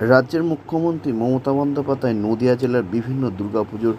রাজ্যের মুখ্যমন্ত্রী মমতা বন্দ্যোপাধ্যায় নদিয়া জেলার বিভিন্ন দুর্গাপুজোর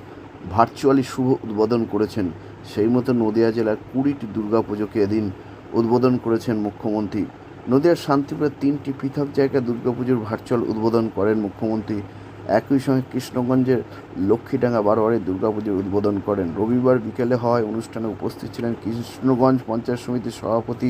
ভার্চুয়ালি শুভ উদ্বোধন করেছেন। সেই মতো নদিয়া জেলার কুড়িটি দুর্গাপুজোকে এদিন উদ্বোধন করেছেন মুখ্যমন্ত্রী। নদিয়ার শান্তিপুরের তিনটি পৃথক জায়গায় দুর্গাপুজোর ভার্চুয়াল উদ্বোধন করেন মুখ্যমন্ত্রী। একই সঙ্গে কৃষ্ণগঞ্জের লক্ষ্মীডাঙ্গা বারোয়ারি দুর্গাপুজোর উদ্বোধন করেন। রবিবার বিকেলে হওয়ায় অনুষ্ঠানে উপস্থিত ছিলেন কৃষ্ণগঞ্জ পঞ্চায়েত সমিতির সভাপতি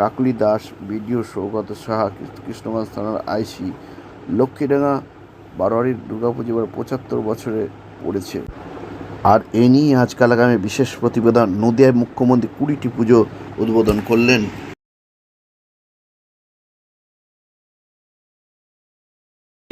কাকলি দাস, বিডিও সৌগত সাহা, কৃষ্ণগঞ্জ থানার আইসি লক্ষ্মীডাঙ্গা বারোয়ারির দুর্গাপুজো এবার পঁচাত্তর বছরে পড়েছে। আর এ নিয়ে আজকাল আগামী বিশেষ প্রতিবেদন। নদিয়ায় মুখ্যমন্ত্রী কুড়িটি পুজো উদ্বোধন করলেন।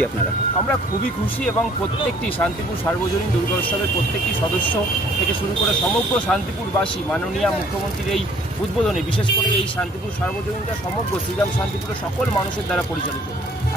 আপনারা? আমরা খুবই খুশি এবং প্রত্যেকটি শান্তিপুর সার্বজনীন দুর্গোৎসবের প্রত্যেকটি সদস্য থেকে শুরু করে সমগ্র শান্তিপুরবাসী, মাননীয় মুখ্যমন্ত্রীর এই উদ্বোধনে, বিশেষ করে এই শান্তিপুর সার্বজনীনটা সমগ্র শ্রীরাম শান্তিপুরের সকল মানুষের দ্বারা পরিচালিত।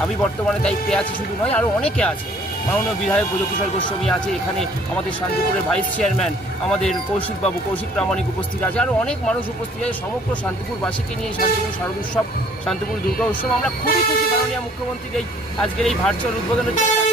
আমি বর্তমানে দায়িত্বে আছি শুধু নয় আরও অনেকে আছে। মাননীয় বিধায়ক ব্রজকিশোর গোস্বামী আছে এখানে আমাদের শান্তিপুরের ভাইস চেয়ারম্যান আমাদের কৌশিকবাবু কৌশিক প্রামাণিক উপস্থিত আছে আরও অনেক মানুষ উপস্থিত আছে সমগ্র শান্তিপুরবাসীকে নিয়ে শান্তিপুর শারদ উৎসব শান্তিপুর দুর্গা উৎসব। আমরা খুবই খুশি মাননীয় মুখ্যমন্ত্রীর এই আজকের এই ভার্চুয়াল উদ্বোধনের জন্য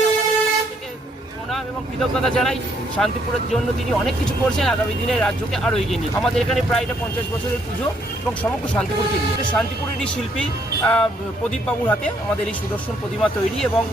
এবং কৃতজ্ঞতা জানাই। শান্তিপুরের জন্য তিনি অনেক কিছু করছেন আগামী দিনে রাজ্যকে আরও এগিয়ে নিয়ে। আমাদের এখানে প্রায় এটা পঞ্চাশ বছরের পুজো এবং সমগ্র শান্তিপুরকে নিয়ে। শান্তিপুরেরই শিল্পী আহ, প্রদীপ বাবুর হাতে আমাদের এই সুদর্শন প্রতিমা তৈরি এবং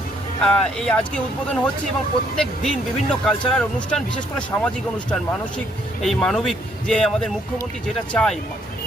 এই আজকে উদ্বোধন হচ্ছে এবং প্রত্যেক দিন বিভিন্ন কালচারাল অনুষ্ঠান, বিশেষ করে সামাজিক অনুষ্ঠান, মানসিক, এই মানবিক যে আমাদের মুখ্যমন্ত্রী যেটা চাই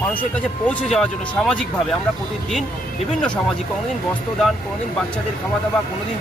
মানুষের কাছে পৌঁছে যাওয়ার জন্য সামাজিকভাবে আমরা প্রতিদিন বিভিন্ন সামাজিক, কোনোদিন বস্ত্রদান, কোনোদিন বাচ্চাদের খাওয়া দাওয়া, কোনোদিন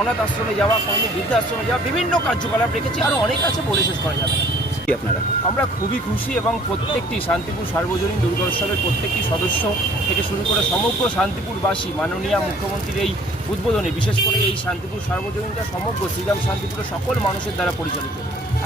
অনাথ আশ্রমে যাওয়া, কোনোদিন বৃদ্ধাশ্রমে যাওয়া, বিভিন্ন কার্যকলাপ রেখেছি আরও অনেক আছে বলে শেষ করা যাবে আপনারা? আমরা খুবই খুশি এবং প্রত্যেকটি শান্তিপুর সার্বজনীন দুর্গা উৎসবের প্রত্যেকটি সদস্য থেকে শুরু করে সমগ্র শান্তিপুরবাসী মাননীয় মুখ্যমন্ত্রীর এই উদ্বোধনে বিশেষ করে এই শান্তিপুর সার্বজনীনটা সমগ্র শ্রীরাম শান্তিপুরের সকল মানুষের দ্বারা পরিচালিত।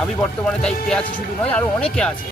আমি বর্তমানে দায়িত্বে আছি শুধু নয় আরও অনেকে আছে।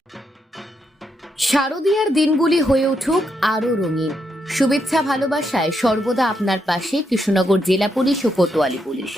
শারদীয়ার দিনগুলি হয়ে উঠুক আরও রঙিন। শুভেচ্ছা ভালোবাসায় সর্বদা আপনার পাশে কৃষ্ণনগর জেলা পুলিশ ও কোতোয়ালি পুলিশ।